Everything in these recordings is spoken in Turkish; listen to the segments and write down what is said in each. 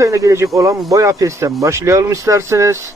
Mart gelecek olan Boya Pest'ten başlayalım isterseniz.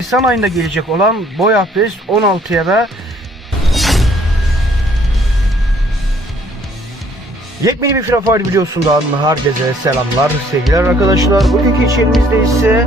Nisan ayında gelecek olan Boya Pest 16'ya da Yepyeni bir Free videosundan herkese selamlar sevgiler arkadaşlar. Bugünkü içerimizde ise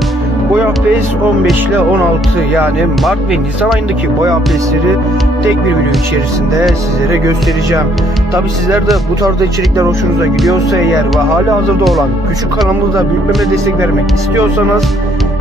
Boya PES 15 ile 16 yani Mart ve Nisan ayındaki Boya PES'leri tek bir video içerisinde sizlere göstereceğim. Tabi sizler de bu tarzda içerikler hoşunuza gidiyorsa eğer ve hali hazırda olan küçük kanalımıza büyütmeme destek vermek istiyorsanız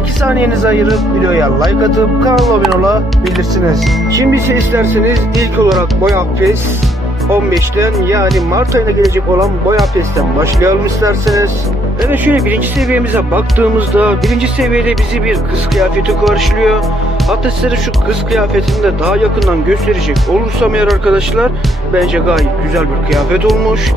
2 saniyenizi ayırıp videoya like atıp kanala abone olabilirsiniz. Şimdi ise isterseniz ilk olarak Boya PES 15'ten yani Mart ayına gelecek olan Boya Pest'ten başlayalım isterseniz. Evet şöyle birinci seviyemize baktığımızda birinci seviyede bizi bir kız kıyafeti karşılıyor. Hatta size şu kız kıyafetini de daha yakından gösterecek olursam eğer arkadaşlar bence gayet güzel bir kıyafet olmuş.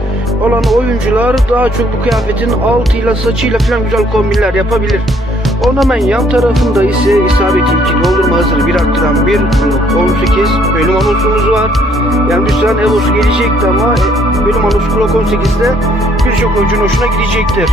Olan oyuncular daha çok bu kıyafetin altıyla saçıyla falan güzel kombinler yapabilir. Onun hemen yan tarafında ise isabeti 2 doldurma hızını bir arttıran bir 18 bölüm anonsumuz var. Yani bir süren Evo'su gelecekti ama e, bölüm anonsu Clock 18'de birçok oyuncunun hoşuna gidecektir.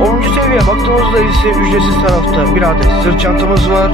10. seviyeye baktığımızda ise ücretsiz tarafta bir adet sırt çantamız var.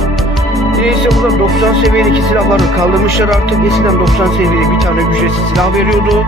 Yine ise burada 90 seviyedeki silahları kaldırmışlar artık. Eskiden 90 seviyede bir tane ücretsiz silah veriyordu.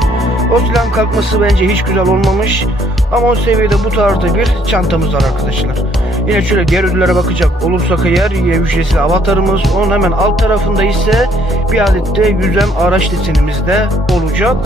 O silahın kalkması bence hiç güzel olmamış. Ama o seviyede bu tarzda bir çantamız var arkadaşlar. Yine şöyle diğer ödüllere bakacak olursak eğer yine avatarımız. Onun hemen alt tarafında ise bir adet de yüzem araç desenimiz de olacak.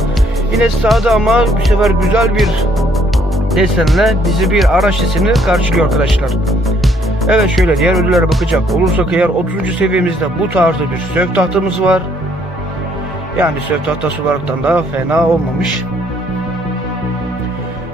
Yine sağda ama bu sefer güzel bir desenle bizi bir araç deseni karşılıyor arkadaşlar. Evet şöyle diğer ödüllere bakacak olursak eğer 30. seviyemizde bu tarzda bir sörf tahtamız var. Yani sörf tahtası olaraktan da fena olmamış.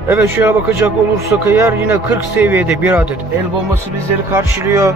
Evet şöyle bakacak olursak eğer yine 40 seviyede bir adet el bombası bizleri karşılıyor.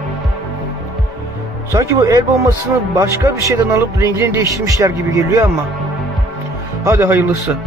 Sanki bu el bombasını başka bir şeyden alıp rengini değiştirmişler gibi geliyor ama. Hadi hayırlısı.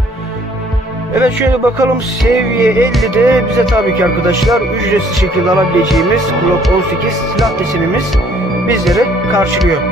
Evet şöyle bakalım seviye 50'de bize tabii ki arkadaşlar ücretsiz şekilde alabileceğimiz Glock 18 silah desenimiz bizleri karşılıyor.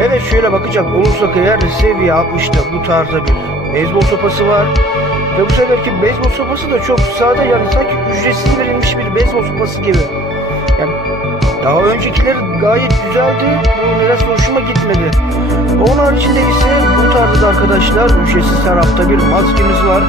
Evet şöyle bakacak olursak eğer seviye 60'da bu tarzda bir beyzbol sopası var. Ve bu seferki beyzbol sopası da çok sade yani sanki ücretsiz verilmiş bir beyzbol sopası gibi. Yani daha öncekiler gayet güzeldi. Bu biraz hoşuma gitmedi. Onun haricinde ise bu tarzda arkadaşlar ücretsiz tarafta bir maskemiz var.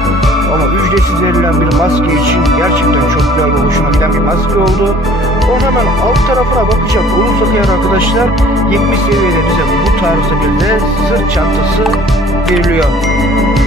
Ama ücretsiz verilen bir maske için gerçekten çok güzel ve hoşuma giden bir maske oldu. Onun hemen alt tarafına bakacak olursak eğer arkadaşlar 70 seviyede bize bu tarzda bir de sırt çantası veriliyor.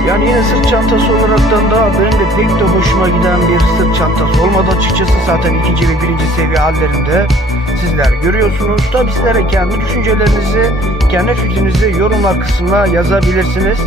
Yani yine sırt çantası olaraktan da benim de pek de hoşuma giden bir sırt çantası olmadı açıkçası zaten ikinci ve birinci seviye hallerinde sizler görüyorsunuz. Tabi sizlere kendi düşüncelerinizi, kendi fikrinizi yorumlar kısmına yazabilirsiniz.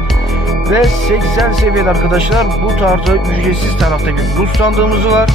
Ve 80 seviyede arkadaşlar bu tarzda ücretsiz tarafta bir Rus sandığımız var.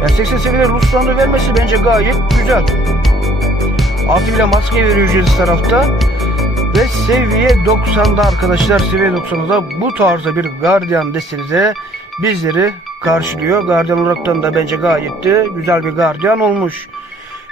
Yani 80 seviyede Rus sandığı vermesi bence gayet güzel. Altıyla maske veriyor ücretsiz tarafta. Ve seviye 90'da arkadaşlar seviye 90'da bu tarzda bir gardiyan destenize bizleri karşılıyor. Gardiyan olaraktan da bence gayet de güzel bir gardiyan olmuş.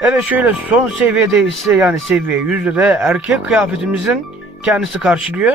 Evet şöyle son seviyede ise yani seviye yüzde de erkek kıyafetimizin kendisi karşılıyor.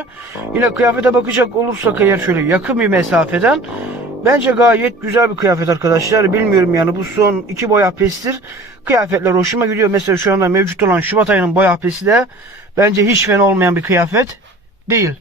Yine kıyafete bakacak olursak eğer şöyle yakın bir mesafeden bence gayet güzel bir kıyafet arkadaşlar. Bilmiyorum yani bu son iki boya pestir kıyafetler hoşuma gidiyor. Mesela şu anda mevcut olan Şubat ayının boya pesi de bence hiç fena olmayan bir kıyafet değil.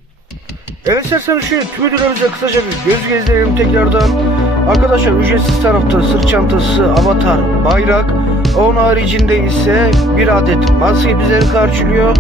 Evet isterseniz tüm ödüllerimize kısaca bir göz gezdirelim tekrardan. Arkadaşlar ücretsiz tarafta sırt çantası, avatar, bayrak. Onun haricinde ise bir adet maske bizleri karşılıyor.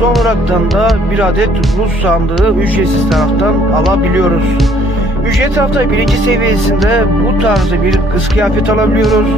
Son olaraktan da bir adet Rus sandığı ücretsiz taraftan alabiliyoruz. Ücret tarafta birinci seviyesinde bu tarzda bir kız kıyafet alabiliyoruz.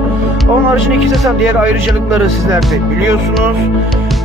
Onun haricinde iki desen diğer ayrıcalıkları sizler de biliyorsunuz.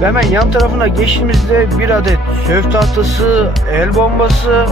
Ve hemen yan tarafına geçtiğimizde bir adet söv tahtası, el bombası,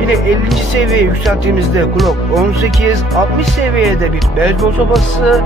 yine 50. seviyeye yükselttiğimizde Glock 18, 60 seviyede bir beyzbol sopası,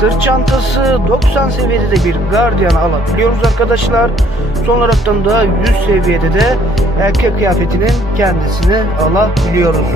sırt çantası, 90 seviyede de bir Guardian alabiliyoruz arkadaşlar. Son olaraktan da 100 seviyede de erkek kıyafetinin kendisini alabiliyoruz.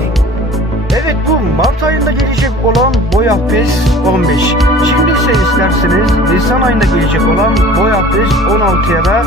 Evet bu Mart ayında gelecek olan Boya PES 15. Şimdi ise isterseniz Nisan ayında gelecek olan Boya PES 16'ya da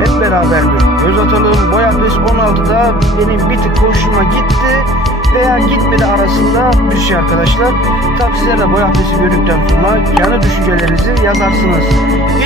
hep beraber göz atalım. Boya PES 16'da benim bir tık hoşuma gitti. veya gitmedi arasında bir şey arkadaşlar. Tabi sizler de boy haftası gördükten sonra kendi düşüncelerinizi yazarsınız.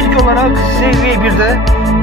İlk olarak seviye 1'de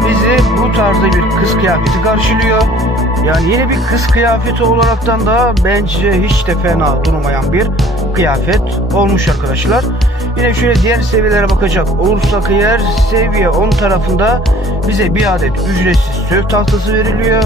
bizi bu tarzda bir kız kıyafeti karşılıyor. Yani yeni bir kız kıyafeti olaraktan da bence hiç de fena durmayan bir kıyafet olmuş arkadaşlar. Yine şöyle diğer seviyelere bakacak olursak eğer seviye 10 tarafında bize bir adet ücretsiz söv tahtası veriliyor.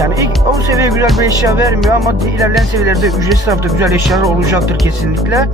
Yani ilk 10 seviye güzel bir eşya vermiyor ama ilerleyen seviyelerde ücretsiz tarafta güzel eşyalar olacaktır kesinlikle.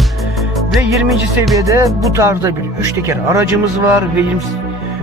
Ve 20. seviyede bu tarzda bir 3 teker aracımız var ve 20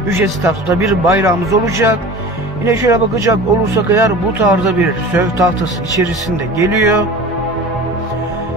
ücretsiz tarafta bir bayrağımız olacak. Yine şöyle bakacak olursak eğer bu tarzda bir söv tahtası içerisinde geliyor.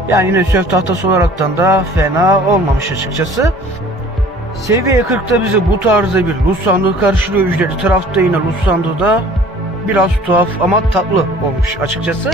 Yani yine söv tahtası olaraktan da fena olmamış açıkçası. Seviye 40'ta bizi bu tarzda bir lus sandığı karşılıyor. Ücretli tarafta yine lus sandığı da biraz tuhaf ama tatlı olmuş açıkçası.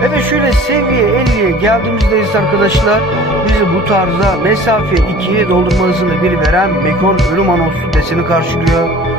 Evet şöyle seviye 50'ye geldiğimizde ise arkadaşlar bizi bu tarzda mesafe 2'ye doldurma hızını bir veren Bekon ölüm anonsu deseni karşılıyor.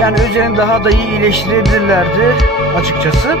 Yani üzerini daha da iyi iyileştirebilirlerdi açıkçası.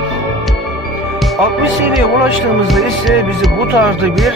60 seviyeye ulaştığımızda ise bizi bu tarzda bir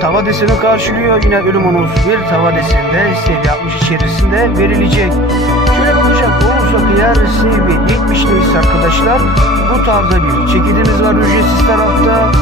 tava deseni karşılıyor. Yine ölüm anonsu bir tava desende seviye 60 içerisinde verilecek. Şöyle bakacak olursak eğer seviye 70'teyiz arkadaşlar. Bu tarzda bir çekidimiz var ücretsiz tarafta.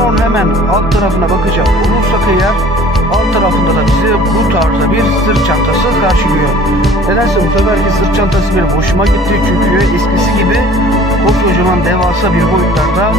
Onun hemen alt tarafına bakacak olursak eğer alt tarafında da bizi bu tarzda bir sırt çantası karşılıyor. Nedense bu seferki sırt çantası bir hoşuma gitti çünkü eskisi gibi koskocaman devasa bir boyutlarda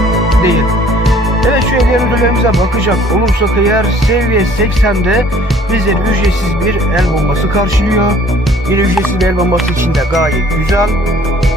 değil. Evet şu diğer ödüllerimize bakacak olursak eğer seviye 80'de bizleri ücretsiz bir el bombası karşılıyor. Yine ücretsiz bir el bombası için de gayet güzel.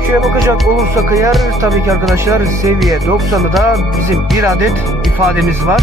Şöyle bakacak olursak eğer tabii ki arkadaşlar seviye 90'da bizim bir adet ifademiz var.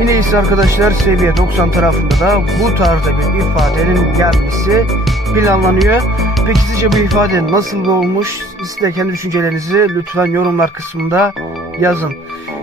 Yine ise arkadaşlar seviye 90 tarafında da bu tarzda bir ifadenin gelmesi planlanıyor. Peki sizce bu ifade nasıl olmuş? Siz de kendi düşüncelerinizi lütfen yorumlar kısmında yazın.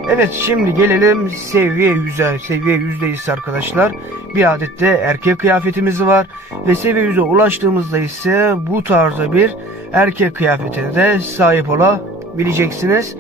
Evet şimdi gelelim seviye 100'e. Seviye 100'deyiz arkadaşlar. Bir adet de erkek kıyafetimiz var. Ve seviye 100'e ulaştığımızda ise bu tarzda bir erkek kıyafetine de sahip olabileceksiniz.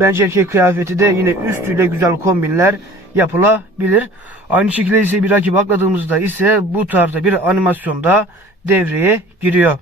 Bence erkek kıyafeti de yine üstüyle güzel kombinler yapılabilir. Aynı şekilde ise bir rakip atladığımızda ise bu tarzda bir animasyonda devreye giriyor.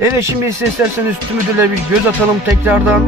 Evet şimdi ise isterseniz tüm ödüllere bir göz atalım tekrardan.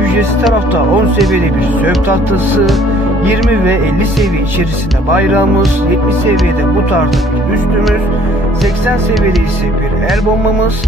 Ücretsiz tarafta 10 seviyeli bir sök tahtası, 20 ve 50 seviye içerisinde bayrağımız, 70 seviyede bu tarzda bir üstümüz, 80 seviyede ise bir el bombamız,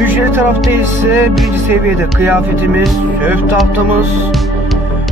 ücretli tarafta ise birinci seviyede kıyafetimiz, sök tahtamız,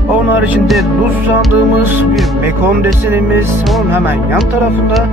onun haricinde luz sandığımız bir mekon desenimiz, onun hemen yan tarafında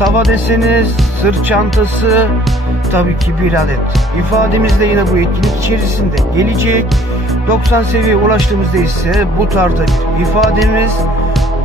tava deseni, sırt çantası, tabii ki bir adet ifademiz de yine bu etkinlik içerisinde gelecek. 90 seviyeye ulaştığımızda ise bu tarzda bir ifademiz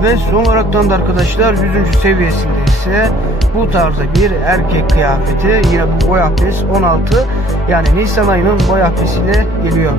ve son olaraktan da arkadaşlar 100. seviyesinde ise bu tarzda bir erkek kıyafeti yine bu boy abdest 16 yani Nisan ayının boy abdestiyle geliyor.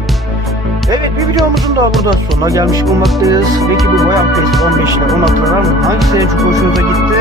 Evet bir videomuzun daha burada sonuna gelmiş bulunmaktayız. Peki bu boy abdest 15 ile 16'ların hangisi en çok hoşunuza gitti?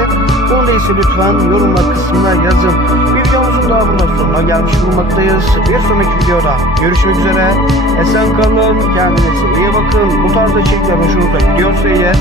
Onu da ise lütfen yorumlar kısmına yazın. Bir videomuzun daha burada sonuna gelmiş bulunmaktayız. Bir sonraki videoda görüşmek üzere. Esen kalın, kendinize iyi bakın. Bu tarzda içerikler hoşunuza gidiyorsa eğer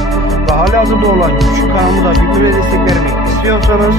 ve hala hazırda olan küçük kanalımı da birbirine destek vermek istiyorsanız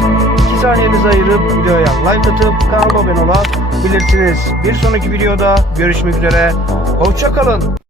2 saniyenizi ayırıp videoya like atıp kanalıma abone olabilirsiniz. Bir sonraki videoda görüşmek üzere. Hoşçakalın.